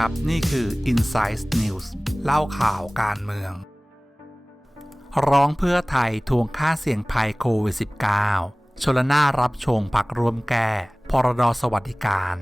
ครับ นี่คือ Insight News เล่าข่าวการเมือง ร้องเพื่อไทยทวงค่าเสี่ยงภัยโควิด -19 ชลนารับชงพักรวมแก้ พรดสวัสดิการ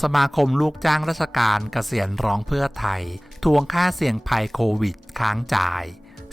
สมาคมลูกจ้างราชการเกษียณร้องเพื่อไทย ทวงค่าเสี่ยงภัยโควิด ค้างจ่าย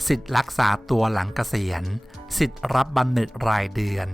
สิทธิ์รักษาตัวหลังเกษียณ สิทธิ์รับบำเหน็จรายเดือน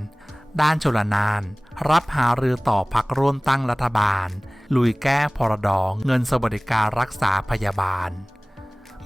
ด้านชลนาน รับหารือต่อพักร่วมตั้งรัฐบาล ลุยแก้พรดองเงินสวัสดิการรักษาพยาบาล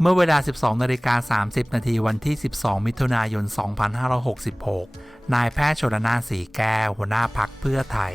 เมื่อเวลา 12นาฬิกา30 นาทีวันที่ 12 มิถุนายน 2566 นายแพทย์ชลนานสีแก้วหัวหน้าพักเพื่อไทย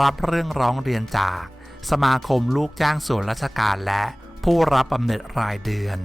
รับเรื่องร้องเรียนจากสมาคมลูกจ้างส่วนราชการและผู้รับบำเหน็จรายเดือน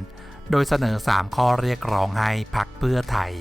โดยเสนอ 3 ข้อเรียกร้องให้พักเพื่อไทย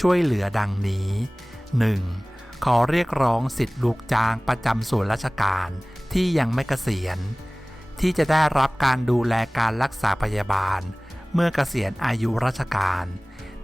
ช่วยเหลือดังนี้ 1. ขอเรียกร้องสิทธิลูกจ้างประจำส่วนราชการ ที่ยังไม่เกษียณ ที่จะได้รับการดูแลการรักษาพยาบาล เมื่อเกษียณอายุราชการ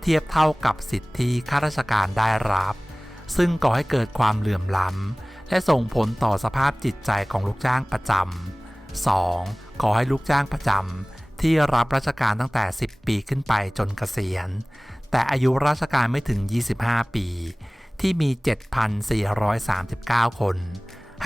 เทียบเท่ากับสิทธิข้าราชการได้รับ ซึ่งก่อให้เกิดความเหลื่อมล้ำ และส่งผลต่อสภาพจิตใจของลูกจ้างประจำ 2. ขอให้ลูกจ้างประจำที่รับราชการตั้งแต่ 10 ปีขึ้นไปจนเกษียณ แต่อายุราชการไม่ถึง 25 ปีที่มี 7,439 คน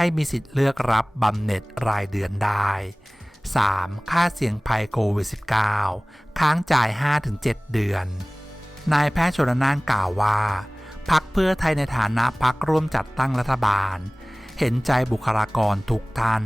ให้มีสิทธิ์เลือกรับบำเหน็จรายเดือนได้ 3. ค่าเสี่ยงภัยโควิด -19 ค้างจ่าย 5-7 เดือน นายแพทย์ชนน่านกล่าวว่าพักเพื่อไทยในฐานะพักร่วมจัดตั้งรัฐบาล เห็นใจบุคลากรทุกท่าน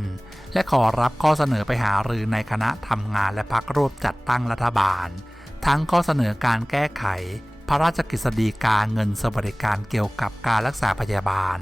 และขอรับข้อเสนอไปหารือในคณะทำงานและพักร่วมจัดตั้งรัฐบาล ทั้งข้อเสนอการแก้ไข พระราชกฤษฎีกาเงินสวัสดิการเกี่ยวกับการรักษาพยาบาล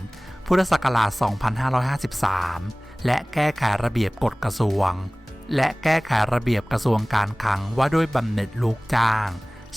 พุทธศักราช 2553 และแก้ไขระเบียบกฎกระทรวง และแก้ไขระเบียบกระทรวงการคลังว่าด้วยบำเหน็จลูกจ้าง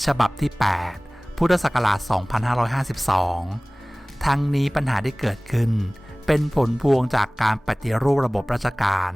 ฉบับที่ 8 พุทธศักราช 2552 ทั้งนี้ปัญหาที่เกิดขึ้น เป็นผลพวงจากการปฏิรูประบบราชการ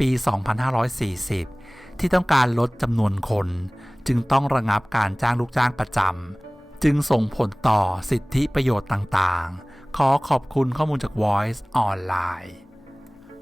ปี 2540 ที่ต้องการลดจำนวนคน จึงต้องระงับการจ้างลูกจ้างประจำ จึงส่งผลต่อสิทธิประโยชน์ต่างๆ ขอขอบคุณข้อมูลจาก Voice ออนไลน์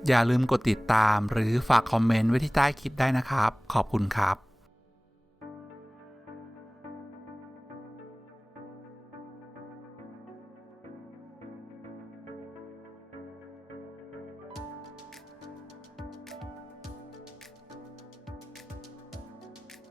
อย่าลืมกดติดตามหรือฝากคอมเมนต์ไว้ที่ใต้คลิปได้นะครับ ขอบคุณครับ